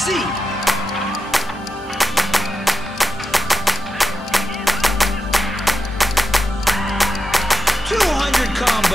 see. Two hundred combat.